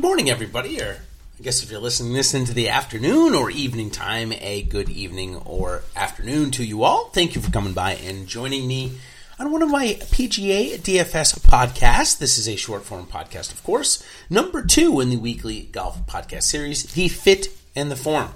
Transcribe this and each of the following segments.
Good morning, everybody. Or I guess if you're listening this into the afternoon or evening time, a good evening or afternoon to you all. Thank you for coming by and joining me on one of my PGA DFS podcasts. This is a short form podcast, of course. Number two in the weekly golf podcast series, The Fit and the Form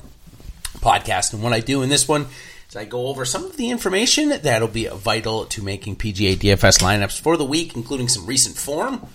podcast. And what I do in this one is I go over some of the information that'll be vital to making PGA DFS lineups for the week, including some recent form.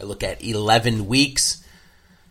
I look at 11 weeks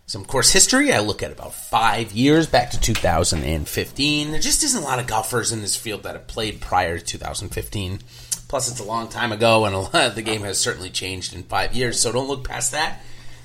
some course history. I look at about five years back to 2015. There just isn't a lot of golfers in this field that have played prior to 2015. Plus, it's a long time ago, and a lot of the game has certainly changed in five years. So don't look past that.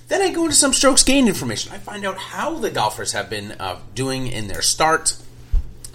Then I go into some strokes gained information. I find out how the golfers have been uh, doing in their start,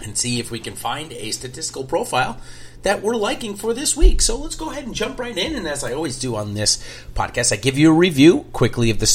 and see if we can find a statistical profile that we're liking for this week. So let's go ahead and jump right in. And as I always do on this podcast, I give you a review quickly of the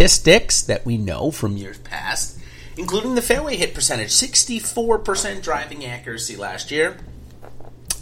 statistics that we know from years past, including the fairway hit percentage 64% driving accuracy last year.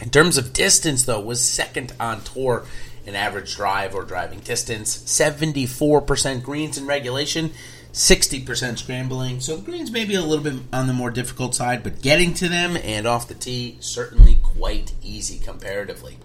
In terms of distance, though, was second on tour in average drive or driving distance, 74% greens in regulation, 60% scrambling. So greens may be a little bit on the more difficult side, but getting to them and off the tee certainly quite easy comparatively.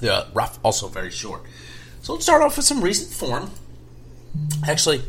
The rough also very short. So let's start off with some recent form. Actually,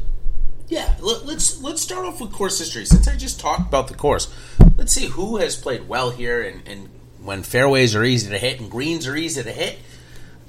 yeah, let, let's let's start off with course history. Since I just talked about the course, let's see who has played well here and, and when fairways are easy to hit and greens are easy to hit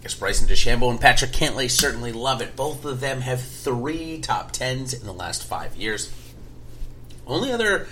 I guess Bryson DeChambeau and Patrick Cantlay certainly love it. Both of them have three top tens in the last five years. Only other,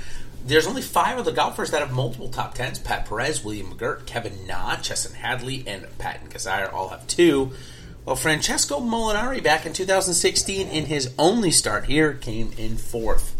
there's only five other golfers that have multiple top tens. Pat Perez, William McGirt, Kevin Na, Chesson Hadley, and Patton Kizzire all have two. While Francesco Molinari back in 2016 in his only start here came in fourth.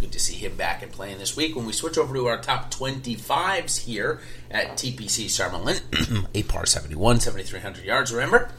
Good to see him back and playing this week. When we switch over to our top 25s here at TPC Summerlin, a par 71, 7,300 yards, remember?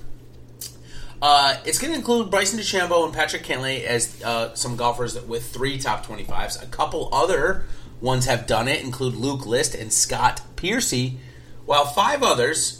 Uh, it's going to include Bryson DeChambeau and Patrick Cantlay as uh, some golfers with three top 25s. A couple other ones have done it, include Luke List and Scott Piercy, while five others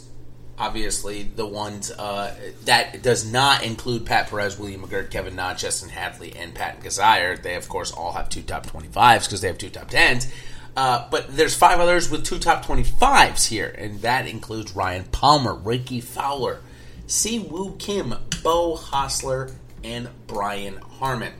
obviously the ones uh, that does not include Pat Perez, William McGirt, Kevin Na, Chesson Hadley, and Patton Kizzire. They of course all have two top twenty fives because they have two top tens. Uh, but there's five others with two top twenty fives here, and that includes Ryan Palmer, Rickie Fowler, Si Woo Kim, Beau Hossler, and Brian Harman.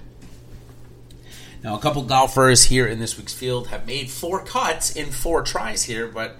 Now, a couple golfers here in this week's field have made four cuts in four tries here, but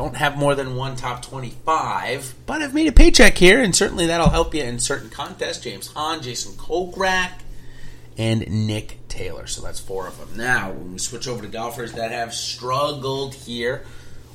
don't have more than one top 25, but I've made a paycheck here, and certainly that'll help you in certain contests. James Hahn, Jason Kokrak, and Nick Taylor. So that's four of them. Now, when we switch over to golfers that have struggled here,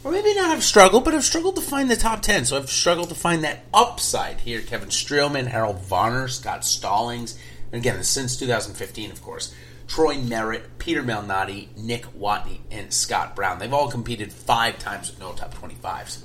or maybe not have struggled, but have struggled to find the top 10. So I've struggled to find that upside here. Kevin Streelman, Harold Varner, Scott Stallings, and again, since 2015, of course. Troy Merritt, Peter Malnati, Nick Watney, and Scott Brown. They've all competed five times with no top 25s.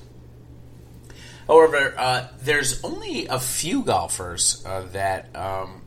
However, uh, there's only a few golfers uh, that um,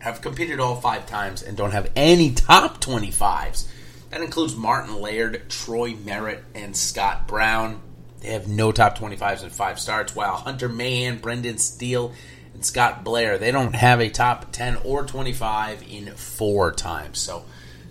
have competed all five times and don't have any top 25s. That includes Martin Laird, Troy Merritt, and Scott Brown. They have no top 25s in five starts, while Hunter Mahan, Brendan Steele, and Scott Blair, they don't have a top 10 or 25 in four times. So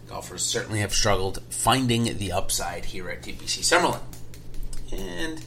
golfers certainly have struggled finding the upside here at TPC Summerlin. And,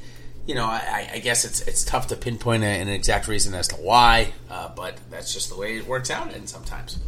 you know, I, I guess it's it's tough to pinpoint an exact reason as to why, uh, but that's just the way it works out and sometimes.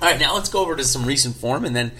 All right, now let's go over to some recent form and then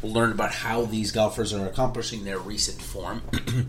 we'll learn about how these golfers are accomplishing their recent form.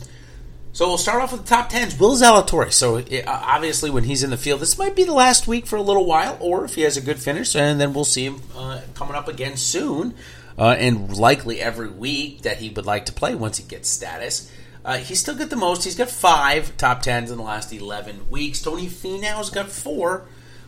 So we'll start off with the top tens. Will Zalatoris. So uh, obviously, when he's in the field, this might be the last week for a little while, or if he has a good finish, and then we'll see him uh, coming up again soon, uh, and likely every week that he would like to play once he gets status. Uh, he's still got the most. He's got five top tens in the last eleven weeks. Tony Finau's got four.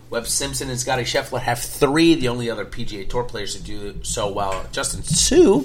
Webb Simpson and Scotty Scheffler have three. The only other PGA Tour players to do so well. Justin Suh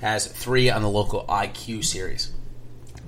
has three on the local IQ series.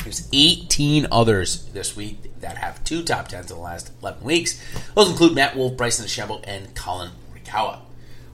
There's 18 others this week that have two top tens in the last 11 weeks. Those include Matt Wolff, Bryson DeChambeau, and Collin Morikawa.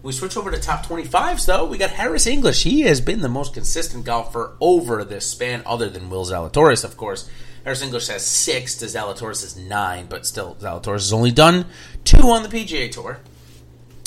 We switch over to top 25s, though. We got Harris English. He has been the most consistent golfer over this span, other than Will Zalatoris, of course. Harris English has six to Zalatoris is nine, but still, Zalatoris has only done two on the PGA Tour.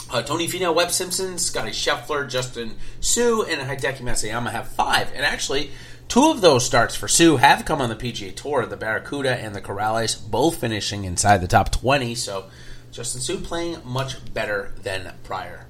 Uh, Tony Finau, Webb Simpson, Scotty Scheffler, Justin Suh, and Hideki Matsuyama have five. And actually, two of those starts for Suh have come on the PGA Tour. The Barracuda and the Corales both finishing inside the top 20. So Justin Suh playing much better than prior.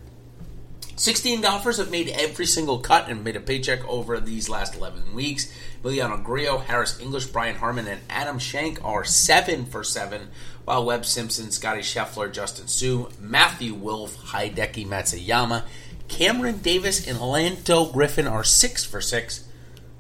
16 golfers have made every single cut and made a paycheck over these last 11 weeks. Emiliano Grillo, Harris English, Brian Harman, and Adam Schenk are 7 for 7, while Webb Simpson, Scotty Scheffler, Justin Suh, Matthew Wolff, Hideki Matsuyama, Cameron Davis, and Lanto Griffin are 6 for 6.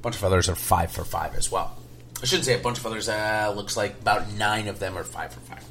Bunch of others are 5 for 5 as well. I shouldn't say a bunch of others, uh, looks like about 9 of them are 5 for 5.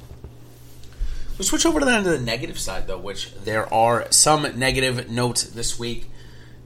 We switch over to the, to the negative side, though, which there are some negative notes this week.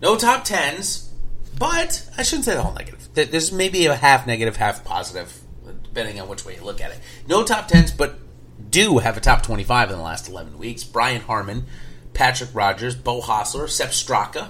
No top tens, but I shouldn't say the whole negative. There's maybe a half negative, half positive, depending on which way you look at it. No top tens, but do have a top 25 in the last 11 weeks. Brian Harman, Patrick Rodgers, Beau Hossler, Sepp Straka,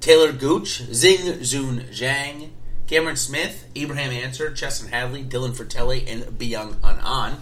Taylor Gooch, Xinjun Zhang, Cameron Smith, Abraham Ancer, Chesson Hadley, Dylan Frittelli, and Byung Hun An.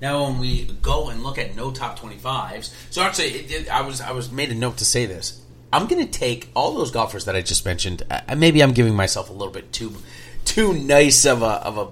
Now, when we go and look at no top twenty fives, so actually, it, it, I was I was made a note to say this. I'm going to take all those golfers that I just mentioned. Uh, maybe I'm giving myself a little bit too too nice of a of a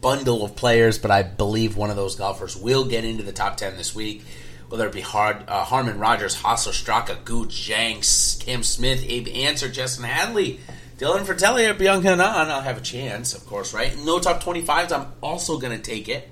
bundle of players, but I believe one of those golfers will get into the top ten this week. Whether it be Hard, uh, Harman, Rodgers, Hossler, Straka, Gooch, Zhang, Cam Smith, Abe Ancer, Chesson Hadley, Dylan Frittelli, or Byung Hun I'll have a chance, of course, right? No top 25s, I'm also going to take it.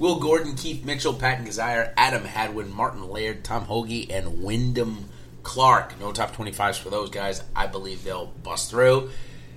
Will Gordon, Keith Mitchell, Patton Kizzire, Adam Hadwin, Martin Laird, Tom Hoge, and Wyndham Clark. No top 25s for those guys. I believe they'll bust through.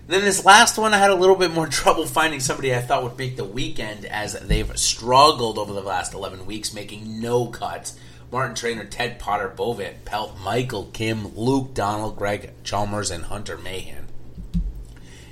Then this last one, I had a little bit more trouble finding somebody I thought would make the weekend as they've struggled over the last 11 weeks, making no cuts. Martin Trainer, Ted Potter, Bo Van Pelt, Michael Kim, Luke Donald, Greg Chalmers, and Hunter Mahan.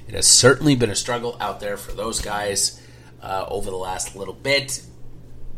It has certainly been a struggle out there for those guys uh, over the last little bit.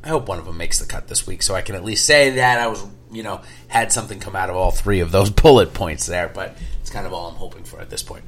I hope one of them makes the cut this week, so I can at least say that I was, you know, had something come out of all three of those bullet points there. But it's kind of all I'm hoping for at this point.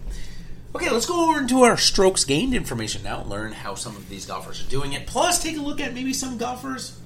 Okay, let's go over into our strokes gained information now. Learn how some of these golfers are doing it. Plus, take a look at maybe some golfers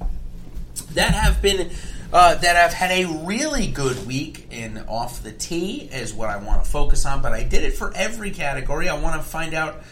that have been uh, that have had a really good week in off the tee is what I want to focus on. But I did it for every category. I want to find out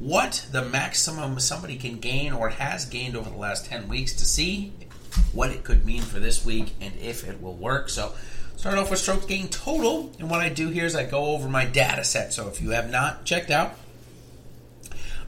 what the maximum somebody can gain or has gained over the last 10 weeks to see what it could mean for this week and if it will work. So, start off with stroke gain total. And what I do here is I go over my data set. So, if you have not checked out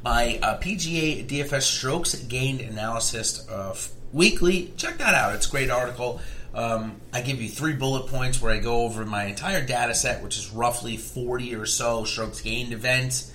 my uh, PGA DFS strokes gained analysis uh, weekly, check that out. It's a great article. Um, I give you three bullet points where I go over my entire data set, which is roughly 40 or so strokes gained events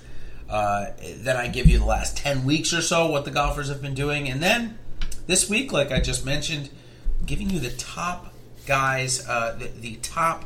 uh, then I give you the last 10 weeks or so, what the golfers have been doing. And then this week, like I just mentioned, giving you the top guys, uh, the, the top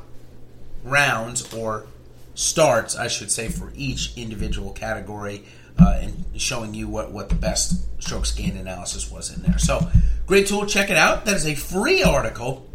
rounds or starts, I should say, for each individual category. Uh, and showing you what, what the best strokes gained analysis was in there. So, great tool. Check it out. That is a free article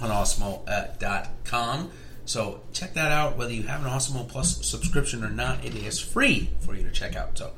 on awesemo.com. So check that out. Whether you have an Awesemo Plus subscription or not, it is free for you to check out. So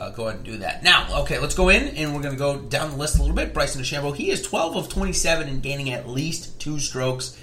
uh, go ahead and do that. Now, okay, let's go in and we're going to go down the list a little bit. Bryson DeChambeau, he is 12 of 27 and gaining at least two strokes.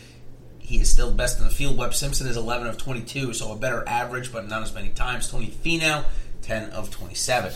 He is still best in the field. Webb Simpson is 11 of 22, so a better average, but not as many times. Tony Finau, 10 of 27.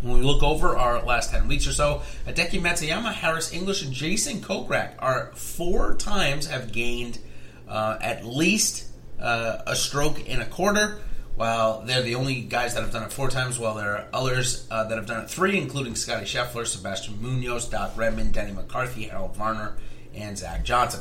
When we look over our last 10 weeks or so, Hideki Matsuyama, Harris English, and Jason Kokrak are four times have gained – uh, at least uh, a stroke in a quarter. While they're the only guys that have done it four times, while there are others uh, that have done it three, including Scotty Scheffler, Sebastian Munoz, Doc Redman, Denny McCarthy, Harold Varner, and Zach Johnson.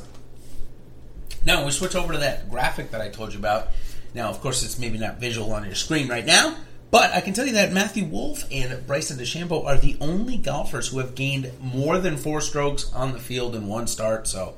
Now we switch over to that graphic that I told you about. Now, of course, it's maybe not visual on your screen right now, but I can tell you that Matthew Wolff and Bryson DeChambeau are the only golfers who have gained more than four strokes on the field in one start. So,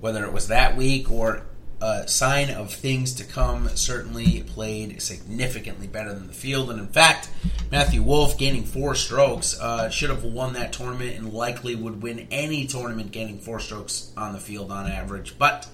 whether it was that week or a sign of things to come. Certainly played significantly better than the field, and in fact, Matthew Wolff gaining four strokes uh, should have won that tournament and likely would win any tournament gaining four strokes on the field on average, but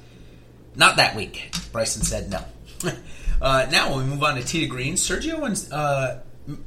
not that week. Bryson said no. uh, now when we move on to to green, Sergio and uh,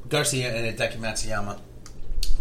Garcia and Hideki Matsuyama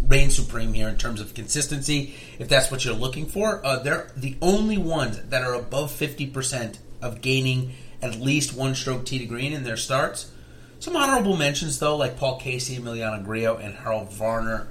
reign supreme here in terms of consistency. If that's what you're looking for, uh, they're the only ones that are above 50% of gaining at least one stroke tee to green in their starts. Some honorable mentions, though, like Paul Casey, Emiliano Grillo, and Harold Varner.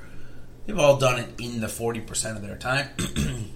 They've all done it in the 40% of their time.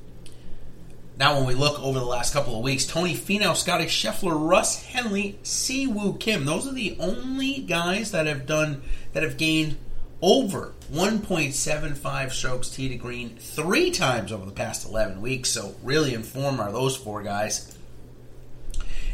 now, when we look over the last couple of weeks, Tony Finau, Scotty Scheffler, Russ Henley, Si Woo Kim. Those are the only guys that have done that have gained over 1.75 strokes tee to green three times over the past 11 weeks. So, really inform are those four guys.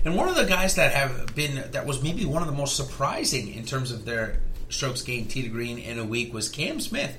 And one of the guys that have been that was maybe one of the most surprising in terms of their strokes gained tee to green in a week was Cam Smith.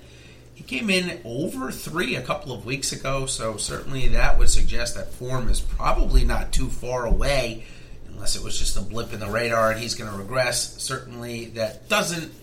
He came in over three a couple of weeks ago, so certainly that would suggest that form is probably not too far away, unless it was just a blip in the radar and he's going to regress. Certainly that doesn't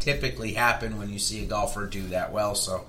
typically happen when you see a golfer do that well. So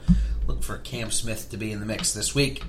look for Cam Smith to be in the mix this week.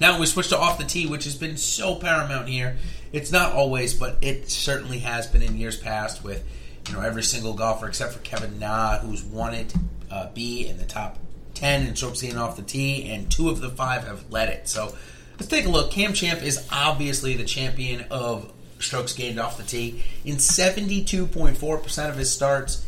Now we switch to off the tee, which has been so paramount here. It's not always, but it certainly has been in years past with you know every single golfer except for Kevin Na, who's won it, uh, be in the top ten in strokes gained off the tee, and two of the five have led it. So let's take a look. Cam Champ is obviously the champion of strokes gained off the tee. In 72.4% of his starts,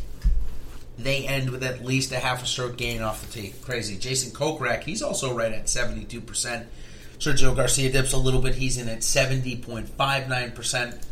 they end with at least a half a stroke gain off the tee. Crazy. Jason Kokrak, he's also right at 72%. Sergio Garcia dips a little bit. He's in at 70.59%.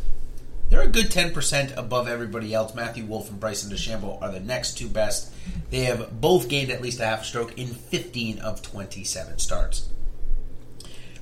They're a good 10% above everybody else. Matthew Wolff and Bryson DeChambeau are the next two best. They have both gained at least a half stroke in 15 of 27 starts.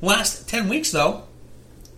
Last 10 weeks, though,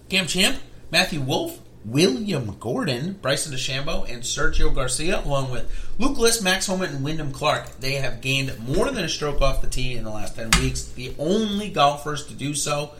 Cam Champ, Matthew Wolff, William Gordon, Bryson DeChambeau, and Sergio Garcia, along with Luke List, Max Homa, and Wyndham Clark. They have gained more than a stroke off the tee in the last 10 weeks. The only golfers to do so.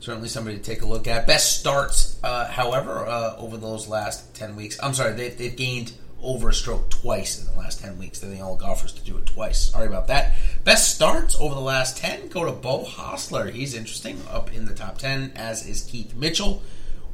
Certainly somebody to take a look at. Best starts, uh, however, uh, over those last 10 weeks. I'm sorry, they, they've gained over a stroke twice in the last 10 weeks. They're the only golfers to do it twice. Sorry about that. Best starts over the last 10 go to Beau Hossler. He's interesting, up in the top 10, as is Keith Mitchell.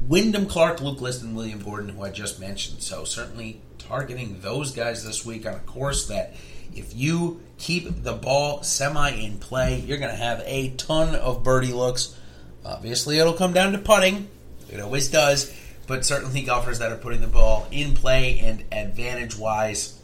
Wyndham Clark, Luke List, and William Gordon, who I just mentioned. So certainly targeting those guys this week on a course that if you keep the ball semi in play, you're going to have a ton of birdie looks. Obviously, it'll come down to putting. It always does. But certainly, golfers that are putting the ball in play and advantage wise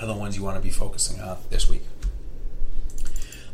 are the ones you want to be focusing on this week.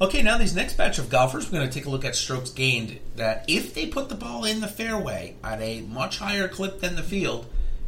Okay, now these next batch of golfers, we're going to take a look at strokes gained. That if they put the ball in the fairway at a much higher clip than the field,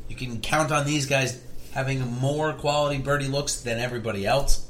you can count on these guys having more quality birdie looks than everybody else.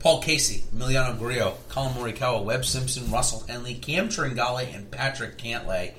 Paul Casey, Emiliano Grillo, Collin Morikawa, Webb Simpson, Russell Henley, Cam Tringale, and Patrick Cantlay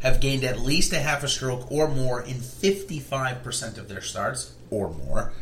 have gained at least a half a stroke or more in 55% of their starts or more.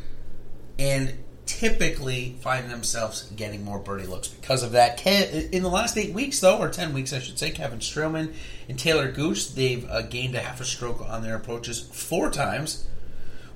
And typically find themselves getting more birdie looks because of that. In the last eight weeks, though, or ten weeks, I should say, Kevin Streelman and Taylor Gooch, they've uh, gained a half a stroke on their approaches four times.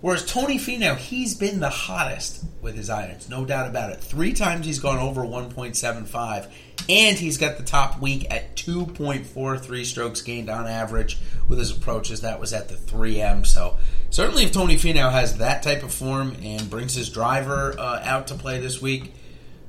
Whereas Tony Finau, he's been the hottest with his irons, no doubt about it. Three times he's gone over 1.75, and he's got the top week at 2.43 strokes gained on average with his approaches. That was at the 3M. So certainly, if Tony Finau has that type of form and brings his driver uh, out to play this week,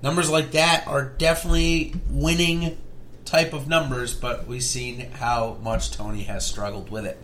numbers like that are definitely winning type of numbers. But we've seen how much Tony has struggled with it.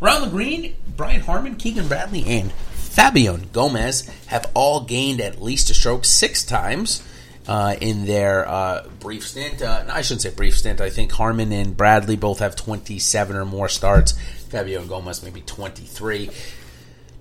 Around the green, Brian Harman, Keegan Bradley, and Fabian Gomez have all gained at least a stroke six times. Uh, in their uh, brief stint. Uh, I shouldn't say brief stint. I think Harman and Bradley both have 27 or more starts. Fabio Gomez maybe 23.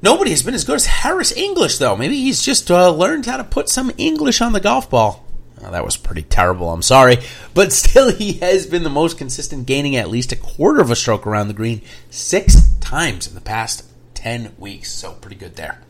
Nobody has been as good as Harris English, though. Maybe he's just uh, learned how to put some English on the golf ball. Oh, that was pretty terrible. I'm sorry. But still, he has been the most consistent, gaining at least a quarter of a stroke around the green six times in the past 10 weeks. So, pretty good there.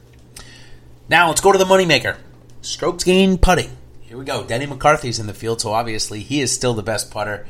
Now, let's go to the moneymaker strokes gained putting. Here we go. Denny McCarthy's in the field, so obviously he is still the best putter.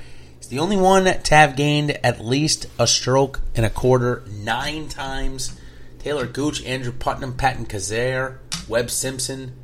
The only one to have gained at least a stroke and a quarter nine times. Taylor Gooch, Andrew Putnam, Patton Kizzire, Webb Simpson,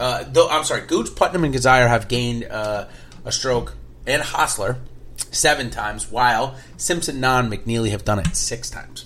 uh, though I'm sorry, Gooch, Putnam, and Kizzire have gained uh, a stroke, and Hossler seven times, while Simpson, Non, McNealy have done it six times.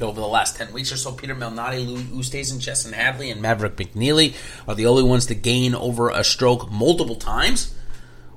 over the last 10 weeks or so, Peter Malnati, Louis Oosthuizen, Chesson Hadley, and Maverick McNealy are the only ones to gain over a stroke multiple times,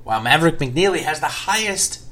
while Maverick McNealy has the highest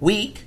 week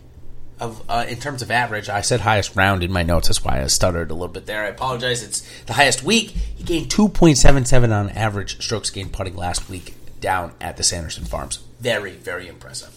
of uh, in terms of average. I said highest round in my notes. That's why I stuttered a little bit there. I apologize. It's the highest week. He gained 2.77 on average strokes gained putting last week down at the Sanderson Farms. Very, very impressive.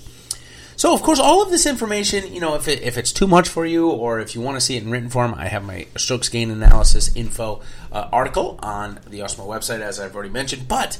So, of course, all of this information, you know, if, it, if it's too much for you or if you want to see it in written form, I have my strokes gain analysis info uh, article on the Awesemo website, as I've already mentioned. But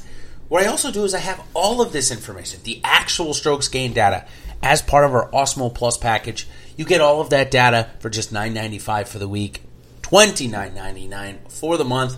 what I also do is I have all of this information, the actual strokes gain data, as part of our Awesemo Plus package. You get all of that data for just $9.95 for the week, $29.99 for the month.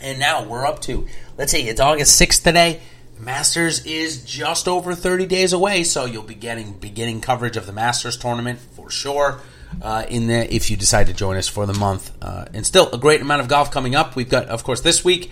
And now we're up to, let's see, it's August 6th today. Masters is just over 30 days away, so you'll be getting beginning coverage of the Masters tournament for sure. Uh, in there, if you decide to join us for the month, uh, and still a great amount of golf coming up. We've got, of course, this week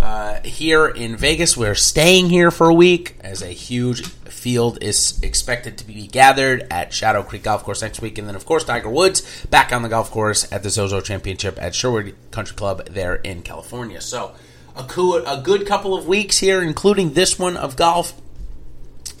uh, here in Vegas. We're staying here for a week as a huge field is expected to be gathered at Shadow Creek Golf Course next week, and then, of course, Tiger Woods back on the golf course at the Zozo Championship at Sherwood Country Club there in California. So a, co- a good couple of weeks here, including this one of golf,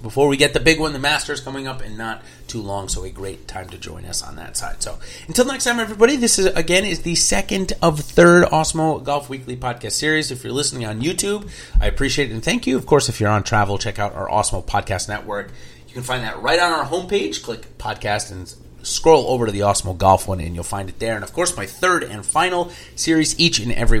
before we get the big one, the Masters coming up in not too long. So a great time to join us on that side. So until next time, everybody, this is again is the second of third Awesemo Golf Weekly podcast series. If you're listening on YouTube, I appreciate it and thank you. Of course, if you're on travel, check out our Awesemo Podcast Network. You can find that right on our homepage. Click podcast and scroll over to the Awesemo Golf one and you'll find it there. And of course, my third and final series each and every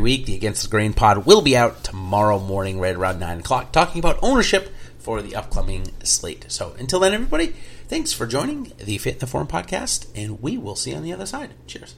week, the Against the Grain pod, will be out tomorrow morning right around 9 o'clock, talking about ownership for the upcoming slate. So until then, everybody, thanks for joining the Fit in the Form podcast, and we will see you on the other side. Cheers.